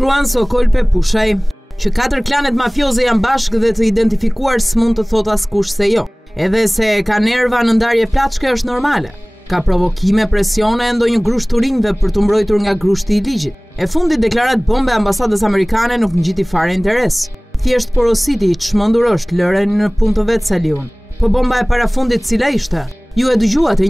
Shkruan Sokol Pepushaj, që katër klanet mafioze janë bashkë dhe të identifikuar s'mund të thotë askush se jo. Edhe se ka nerva në ndarje plaçke është normale. Ka provokime, presione e ndonjë grusht turinjve për t'u mbrojtur nga grushti i ligjit. E fundit deklaratë bombë e ambasadës amerikane nuk ngjiti fare interes. Thjesht porositi i çmendur është lëreni në punë të vet Saliun. Po bomba e parafundit cila ishte? Ju e dëgjuat, e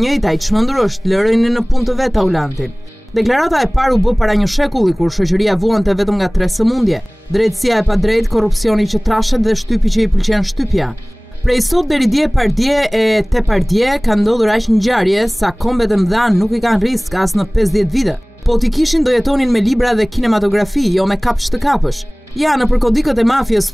njëjta, i çmendur është, lëreni në punë të vet Aulantin. Deklarata e parë u bë para një shekulli kur shoqëria vuante vetëm nga tre sëmundje, drejtësia e padrejtë, korrupsioni që trashet dhe shtypi që i pëlqen shtypja. Prej sot deri dje pardje e tepardje kanë ndodhur aq ngjarje sa kombet e mëdha nuk i kanë rrisk as në 50 vite. Po t'i kishin do jetonin me libra dhe kinematografi, jo me kap ç'të kapësh. Ja, nëpër kodikët e mafies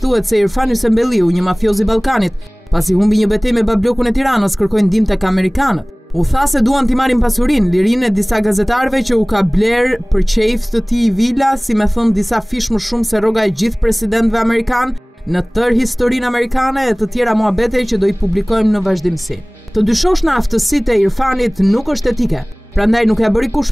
thuhet se Irfan Hysenbelliu, një mafioz i Ballkanit, pasi humbi një betejë me bablokun e Tiranës, kërkoi ndihmë tek amerikanët. U tha se duan t'i marrin pasurinë, lirinë e disa gazetarëve që u ka blerë për qejf të tij vila, si me thënë disafish më shumë se rroga e gjithë presidentëve amerikanë në tërë historinë amerikane e të tjera muhabete që do i publikojmë në vazhdimësi. Të dyshosh në aftësitë e Irfanit nuk është etike. Prandaj nuk ia bëri kush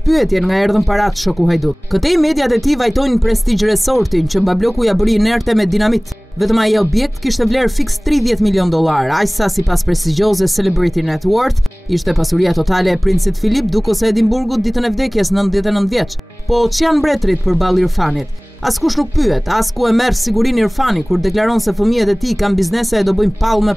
pyetjen nga erdhën paratë shoku hajdut. Këtej mediat e tij vajtojnë Prestige Resortin që babloku ia bëri inerte me dinamit. Vetëm ai objekt kishte vlerë fiks tridhjetë milionë dollarë, aq sa sipas prestigjiozes Celebrity Net Worth, ishte pasuria totale e Princit Philip, Dukës së Edinburgut ditën e vdekjes, nëntëdhjetë e nëntë vjeç. Po, ç'janë mbretërit përballë Irfanit? Askush nuk pyet, as ku e merr sigurinë Irfani kur deklaron se fëmijët e tij kanë biznese e do bëjnë pallë me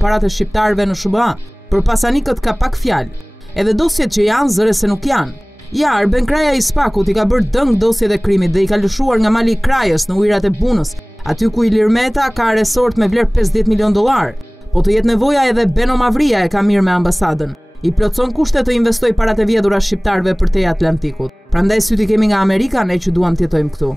paratë e shqiptarëve në SHBA. Për pasanikët ka pak fjalë. Edhe dosjet që janë zëre se nuk janë. Ja, Arben Kraja i Spakut i ka bërë dëng dosjet e krimit dhe i ka lëshuar nga mali i Krajës në ujërat e Bunës, aty ku Ilir Meta ka resort me vlerë 50 milion dollarë. Po të jetë nevoja edhe Beno Mavria e ka mirë me ambasadën. I plotëson kushtet të investojë paratë e vjedhura shqiptarëve përtej Atlantikut. Prandaj sytë i kemi nga Amerika ne që duam të jetojmë këtu.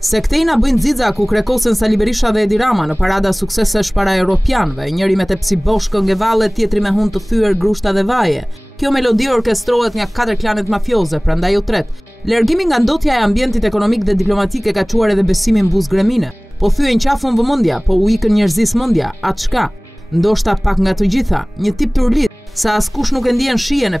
Se këtej na bëjnë xixa ku krekosen Sali Berisha dhe Edi Rama në parada suksesesh para europianëve, njëri me tepsi bosh këngë valle, tjetri me hundë të thyer grushta dhe vaje. Kjo melodi orkestrohet nga katër klanet mafioze, prandaj u tret. Largimi nga ndotja e ambientit ekonomik dhe diplomatik e ka çuar edhe besimin buzë gremine. Po thyen qafën vëmendja, po u ikën njerëzisë mendja, a çka? Ndoshta pak nga të gjitha, një tip turlie, Se askush nuk e ndien shijen e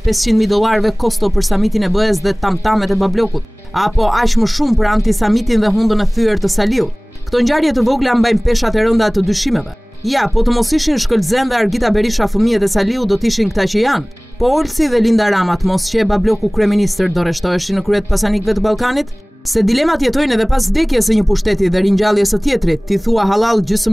pesëqind mijë dollarëve kosto për samitin e BE-së dhe tamtamet e bablokut, apo aq më shumë për anti-samitin dhe hundën e thyer të Saliut. Këto ngjarje të vogla mbajnë peshat e rënda të dyshimeve. Ja, po të mos ishin Shkëlzen dhe Argita Berisha fëmijët e Saliut do të ishin këta që janë. Po Olsi dhe Linda Rama të mos qe babloku kryeministër do rreshtoheshin në krye të pasanikëve të Ballkanit? Se dilemat jetojnë edhe pas vdekjes së një pushteti dhe ringjalljes së tjetrit, t'i thua hallall gjysmë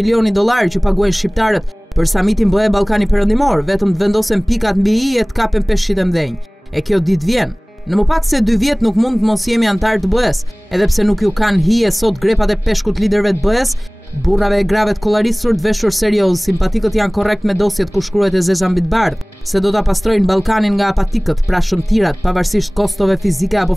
milioni dollarë që paguajnë shqiptarët për samitin BE Ballkani Perëndimor, vetëm të vendosen pikat mbi i e të kapen peshqit e mëdhenj. E kjo ditë vjen. Në më pak se dy vjet nuk mund të mos jemi anëtarë të BE-së, edhe pse nuk ju kanë hije sot grepat e peshkut liderëve të BE-së, Burrave e grave të kollarisur të veshur serioz simpatikët janë korrekt me dosjet ku shkruhet e zeza mbi të bardhë se do ta pastrojnë Ballkanin nga apatikët pra shëmtirat pavarësisht kostove fizike apo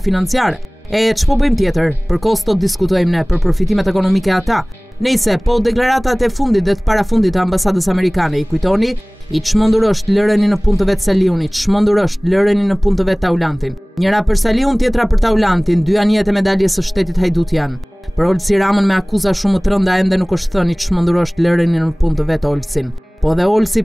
financiare e ç'po bëjmë tjetër për kostot diskutojmë ne për përfitimet ekonomike ata nejse po deklaratat e fundit dhe të parafundit të ambasadës amerikane i kujtoni i çmendur është lëreni në punë të vet Saliun i çmendur është lëreni në punë të vet Taulantin njëra për Saliun tjetra për Taulantin dy anijet e medaljes së shtetit hajdut janë Për Olsi Ramën me akuza shumë më të rënda ende nuk është thënë i çmendur është lëreni në punë të vet Olsin. Po dhe Olsi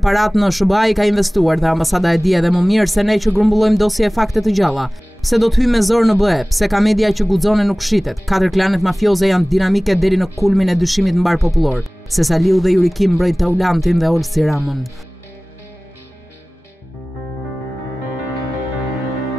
parat në SHBA i ka investuar dhe ambasada e di edhe më mirë se ne që grumbullojmë dosje e fakte të gjalla. Pse do të hyjmë me zor në BE? Pse ka media që guxon e nuk shitet? Katër klanet mafioze janë dinamike deri në kulmin e dyshimit mbarëpopullor, se Saliu dhe Juri Kim mbrojnë Taulantin dhe Olsi Ramën.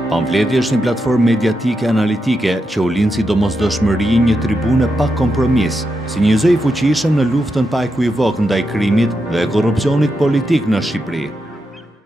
Pamfleti është një platformë mediatike analitike që u lind si domosdoshmëri një tribune pa kompromis, si një zë i fuqishëm në luftën pa ekuivok ndaj krimit dhe korrupsionit politik në Shqipëri.